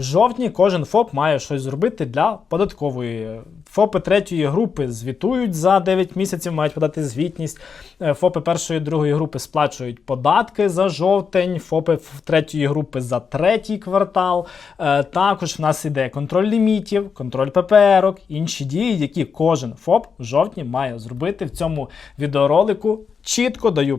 В жовтні кожен ФОП має щось зробити для податкової. ФОПи третьої групи звітують за 9 місяців, мають подати звітність. Е, ФОПи першої другої групи сплачують податки за жовтень, ФОПи третьої групи за третій квартал. Е, Також в нас іде контроль лімітів, контроль ППРок, інші дії, які кожен ФОП в жовтні має зробити в цьому відеоролику. Чітко даю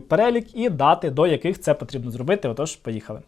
перелік і дати, до яких це потрібно зробити. Отож, поїхали.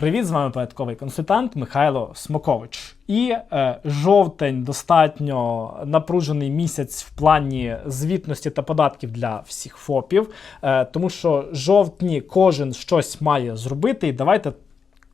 Привіт, з вами порядковий консультант Михайло Смокович. І е, жовтень достатньо напружений місяць в плані звітності та податків для всіх ФОПів, е, тому що жовтні кожен щось має зробити. І давайте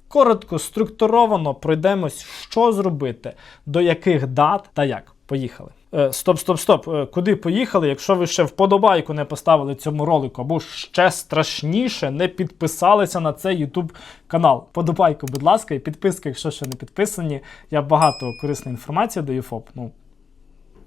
коротко, структуровано пройдемось, що зробити, до яких дат та як. Поїхали. Е, Стоп, стоп, стоп. Е, Куди поїхали? Якщо ви ще вподобайку не поставили цьому ролику, або ще страшніше, не підписалися на цей YouTube канал. Подобайку, будь ласка, і підписка, якщо ще не підписані. Я багато корисної інформації даю ФОП. Ну,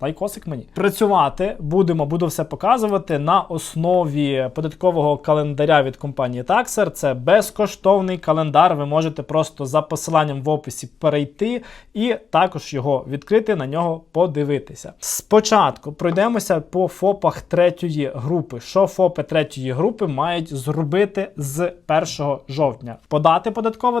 лайкосик мені. Працювати будемо, буду все показувати на основі податкового календаря від компанії Taxer. Це безкоштовний календар. Ви можете просто за посиланням в описі перейти і також його відкрити, на нього подивитися. Спочатку пройдемося по ФОПах третьої групи. Що ФОПи третьої групи мають зробити з 1 жовтня? Подати податкову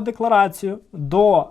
декларацію до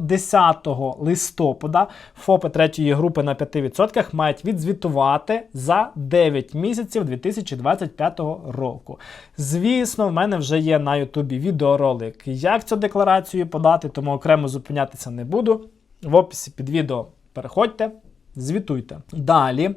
10 листопада ФОПи третьої групи на 5% мають відзвітувати за 9 місяців 2025 року. Звісно, в мене вже є на Ютубі відеоролик, як цю декларацію подати, тому окремо зупинятися не буду. В описі під відео переходьте. Звітуйте. Далі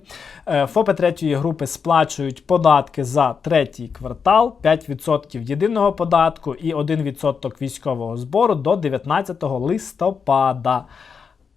е, ФОПи третьої групи сплачують податки за третій квартал, 5% єдиного податку і 1% військового збору до 19 листопада.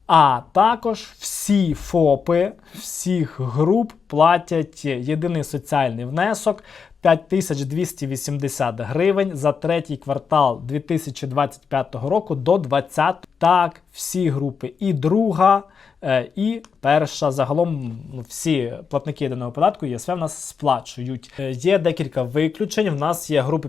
А також всі ФОПи всіх груп платять єдиний соціальний внесок 5280 гривень за третій квартал 2025 року до 20. Так, всі групи. І друга, е, і перша. Загалом ну, всі платники єдиного податку ЄСВ в нас сплачують. Е, Є декілька виключень. В нас є групи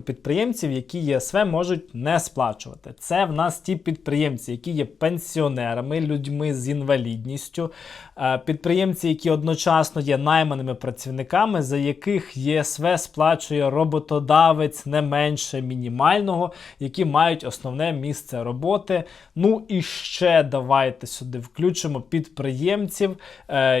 підприємців, які ЄСВ можуть не сплачувати. Це в нас ті підприємці, які є пенсіонерами, людьми з інвалідністю, е, підприємці, які одночасно є найманими працівниками, за яких ЄСВ сплачує роботодавець не менше мінімального, які мають основне місце роботи. Ну і ще давайте сюди включимо підприємців, е,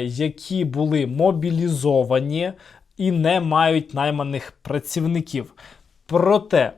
які були мобілізовані і не мають найманих працівників. Проте,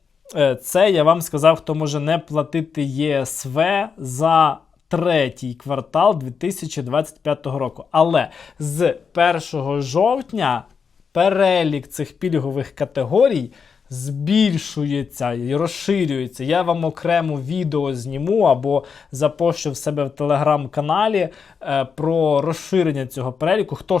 е, це я вам сказав, хто може не платити ЄСВ за третій квартал 2025 року. Але з 1 жовтня перелік цих пільгових категорій збільшується і розширюється. Я вам окремо відео зніму або запощу в себе в телеграм-каналі е, про розширення цього переліку. Хто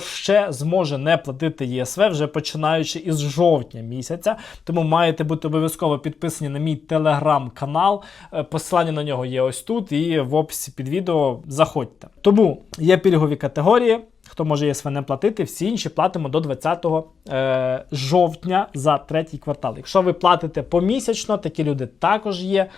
ще зможе не платити ЄСВ, вже починаючи із жовтня місяця. Тому маєте бути обов'язково підписані на мій телеграм-канал. Е, Посилання на нього є ось тут, і в описі під відео заходьте. Тому є пільгові категорії. Хто може ЄСВ не платити, всі інші платимо до 20 е, жовтня за третій квартал. Якщо ви платите помісячно, такі люди також є.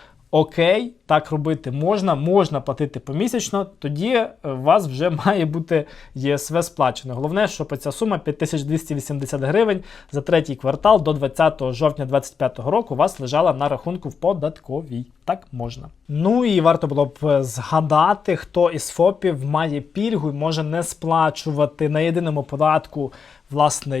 Окей, так робити можна, можна платити помісячно, тоді е, у вас вже має бути ЄСВ сплачено. Головне, щоб ця сума 5280 гривень за третій квартал до 20 жовтня 2025 року у вас лежала на рахунку в податковій. Так можна. Ну і варто було б е, згадати, хто із ФОПів має пільгу і може не сплачувати на єдиному податку власне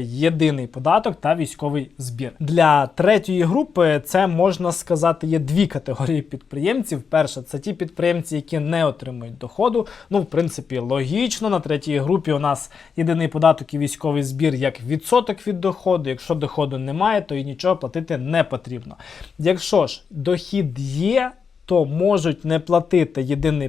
єдиний податок та військовий збір. Для третьої групи це можна сказати є дві категорії підприємців. Перша це ті підприємці, які не отримують доходу. Ну, в принципі, логічно. На третій групі у нас єдиний податок і військовий збір як відсоток від доходу. Якщо доходу немає, то і нічого платити не потрібно. Якщо ж дохід є, то можуть не платити єдиний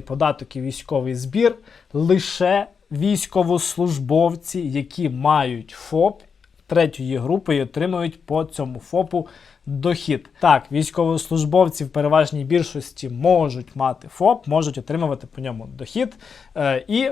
податок і військовий збір лише військовослужбовці, які мають ФОП третьої групи і отримують по цьому ФОПу дохід. Так, військовослужбовці в переважній більшості можуть мати ФОП, можуть отримувати по ньому дохід. Е, і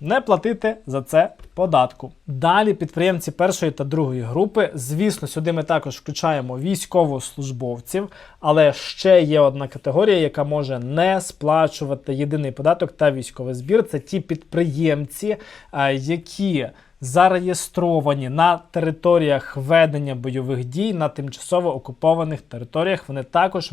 не платити за це податку. Далі підприємці першої та другої групи. Звісно, сюди ми також включаємо військовослужбовців, але ще є одна категорія, яка може не сплачувати єдиний податок та військовий збір. Це ті підприємці, е, які зареєстровані на територіях ведення бойових дій на тимчасово окупованих територіях. Вони також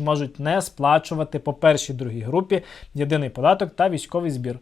можуть не сплачувати по першій другій групі єдиний податок та військовий збір.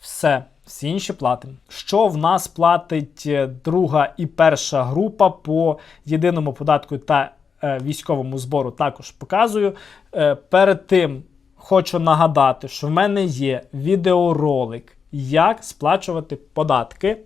Все, всі інші платимо. Що в нас платить е, друга і перша група по єдиному податку та е, військовому збору, також показую. Е, перед тим хочу нагадати, що в мене є відеоролик, як сплачувати податки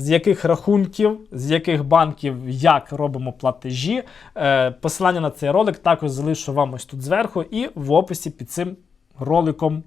з яких рахунків, з яких банків, як робимо платежі. Е, Посилання на цей ролик також залишу вам ось тут зверху і в описі під цим роликом.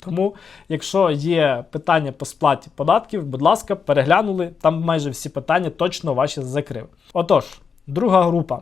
Тому, якщо є питання по сплаті податків, будь ласка, переглянули. Там майже всі питання точно ваші закрив. Отож, друга група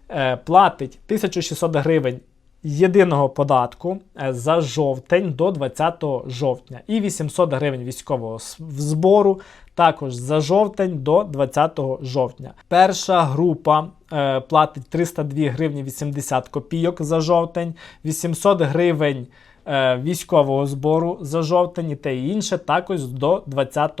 е, платить 1600 гривень. Єдиного податку е, за жовтень до 20 жовтня і 800 гривень військового збору також за жовтень до 20 жовтня. Перша група е, платить 302 гривні 80 копійок за жовтень, 800 гривень е, військового збору за жовтень і те і інше також до 20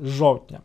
жовтня.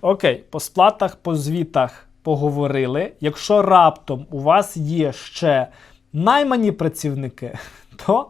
Окей, по сплатах, по звітах поговорили. Якщо раптом у вас є ще наймані працівники, то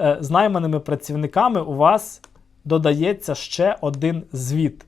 е, з найманими працівниками у вас додається ще один звіт.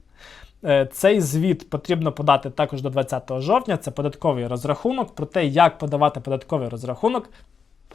Е, Цей звіт потрібно подати також до 20 жовтня. Це податковий розрахунок. Про те, як подавати податковий розрахунок,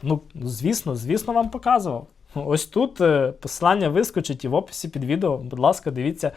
ну, звісно, звісно, вам показував. Ось тут е, посилання вискочить і в описі під відео. Будь ласка, дивіться,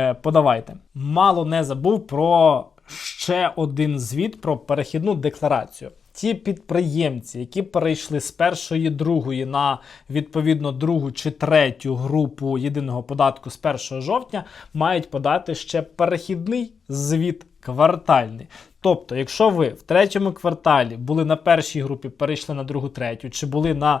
подавайте. Мало не забув про ще один звіт про перехідну декларацію. Ті підприємці, які перейшли з першої другої на відповідно другу чи третю групу єдиного податку з 1 жовтня, мають подати ще перехідний звіт квартальний. Тобто, якщо ви в третьому кварталі були на першій групі, перейшли на другу, третю, чи були на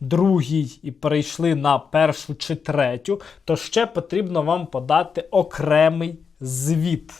другій і перейшли на першу чи третю, то ще потрібно вам подати окремий звіт.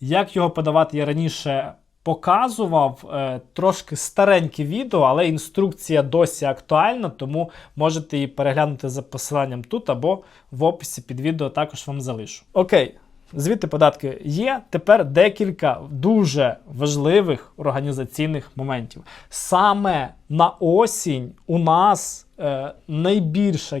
Як його подавати, я раніше показував е, трошки стареньке відео, але інструкція досі актуальна, тому можете її переглянути за посиланням тут або в описі під відео також вам залишу. Окей. Звідти податки є. Тепер декілька дуже важливих організаційних моментів. Саме на осінь у нас е, найбільша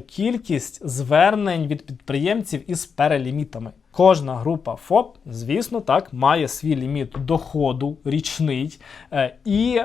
кількість звернень від підприємців із перелімітами. Кожна група ФОП, звісно, так, має свій ліміт доходу річний, е, і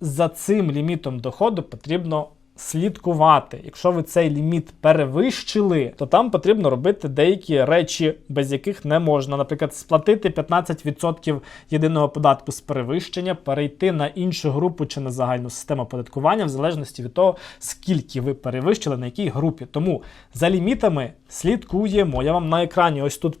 за цим лімітом доходу потрібно слідкувати. Якщо ви цей ліміт перевищили, то там потрібно робити деякі речі, без яких не можна. Наприклад, сплатити 15% єдиного податку з перевищення, перейти на іншу групу чи на загальну систему оподаткування, в залежності від того, скільки ви перевищили, на якій групі. Тому за лімітами слідкуємо. Я вам на екрані ось тут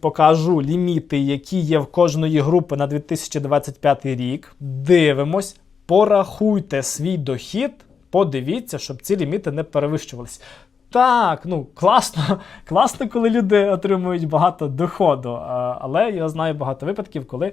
покажу ліміти, які є в кожної групи на 2025 рік. Дивимось, порахуйте свій дохід подивіться, щоб ці ліміти не перевищувалися. Так, ну класно, класно, коли люди отримують багато доходу. Але я знаю багато випадків, коли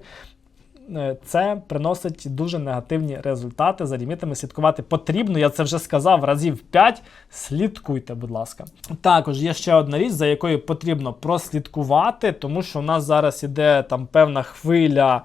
е, це приносить дуже негативні результати. За лімітами слідкувати потрібно. Я це вже сказав разів 5. Слідкуйте, будь ласка. Також є ще одна річ, за якою потрібно прослідкувати, тому що у нас зараз іде там певна хвиля.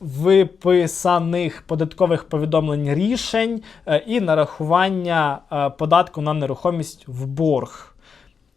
Виписаних податкових повідомлень рішень е, і нарахування е, податку на нерухомість в борг.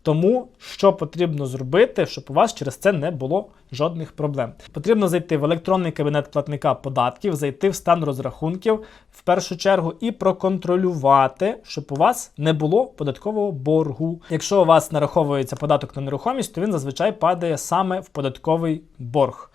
Тому що потрібно зробити, щоб у вас через це не було жодних проблем. Потрібно зайти в електронний кабінет платника податків, зайти в стан розрахунків в першу чергу і проконтролювати, щоб у вас не було податкового боргу. Якщо у вас нараховується податок на нерухомість, то він зазвичай падає саме в податковий борг.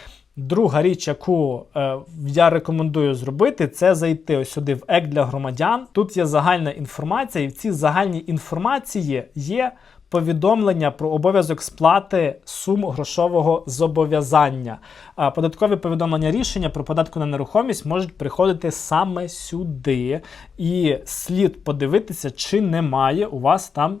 Друга річ, яку е, я рекомендую зробити, це зайти ось сюди в ЕК для громадян. Тут є загальна інформація, і в цій загальній інформації є повідомлення про обов'язок сплати сум грошового зобов'язання. А Податкові повідомлення рішення про податку на нерухомість можуть приходити саме сюди, і слід подивитися, чи немає у вас там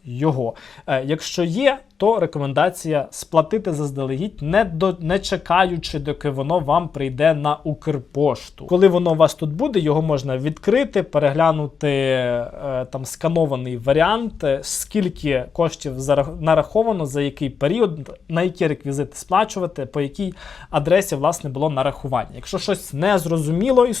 його. Е, Якщо є, то рекомендація сплатити заздалегідь, не до не чекаючи, доки воно вам прийде на Укрпошту. Коли воно у вас тут буде, його можна відкрити, переглянути е, там сканований варіант, е, скільки коштів нараховано, за який період, на які реквізити сплачувати, по якій адресі власне було нарахування. Якщо щось не зрозуміло із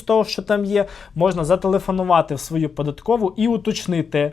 того, що там є, можна зателефонувати в свою податкову і уточнити.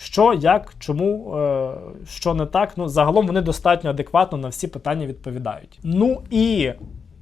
Що, як, чому, е, що не так. Ну, загалом вони достатньо адекватно на всі питання відповідають. Ну і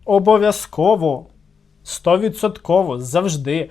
обов'язково, 100% завжди,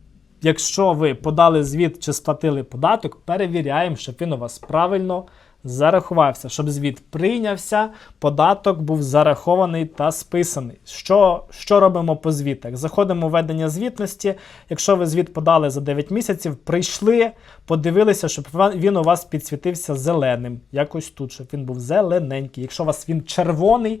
якщо ви подали звіт чи сплатили податок, перевіряємо, щоб він у вас правильно зарахувався, щоб звіт прийнявся, податок був зарахований та списаний. Що, що робимо по звітах? Заходимо в ведення звітності. Якщо ви звіт подали за 9 місяців, прийшли, подивилися, щоб він у вас підсвітився зеленим. Якось тут, щоб він був зелененький. Якщо у вас він червоний,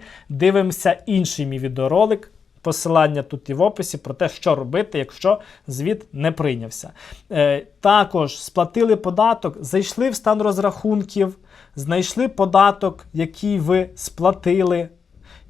дивимося інший мій відеоролик. Посилання тут і в описі про те, що робити, якщо звіт не прийнявся. Е, також сплатили податок, зайшли в стан розрахунків, знайшли податок, який ви сплатили,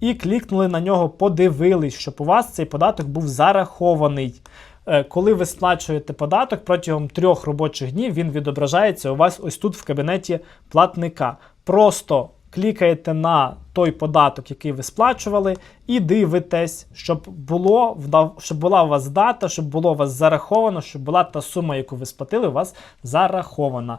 і клікнули на нього, подивились, щоб у вас цей податок був зарахований. Е, Коли ви сплачуєте податок протягом трьох робочих днів, він відображається у вас ось тут в кабінеті платника. Просто клікаєте на той податок, який ви сплачували, і дивитесь, щоб було щоб була у вас дата, щоб було у вас зараховано, щоб була та сума, яку ви сплатили, у вас зарахована.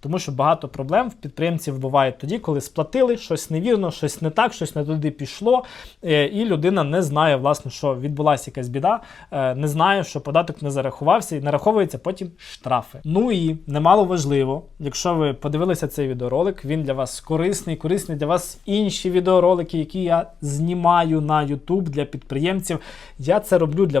Тому що багато проблем в підприємців буває тоді, коли сплатили щось невірно, щось не так, щось не туди пішло, е, і людина не знає, власне, що відбулася якась біда, е, не знає, що податок не зарахувався і нараховується потім штрафи. Ну і немало важливо, якщо ви подивилися цей відеоролик, він для вас корисний, корисний для вас інші відеоролики, які я знімаю на YouTube для підприємців. Я це роблю для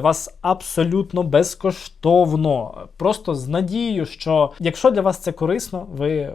вас абсолютно безкоштовно. Просто з надією, що якщо для вас це корисно, ви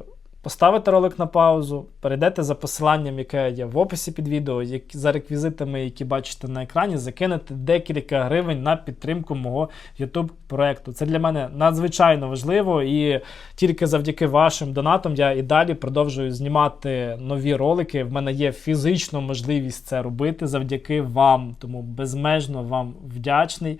поставите ролик на паузу, перейдете за посиланням, яке є в описі під відео, які, за реквізитами, які бачите на екрані, закинете декілька гривень на підтримку мого YouTube проекту. Це для мене надзвичайно важливо, і тільки завдяки вашим донатам я і далі продовжую знімати нові ролики. В мене є фізична можливість це робити завдяки вам. Тому безмежно вам вдячний.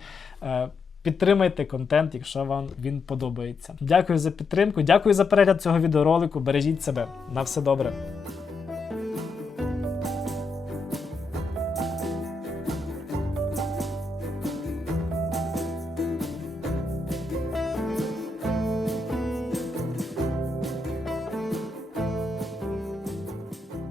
Підтримайте контент, якщо вам він подобається. Дякую за підтримку, дякую за перегляд цього відеоролику. Бережіть себе. На все добре.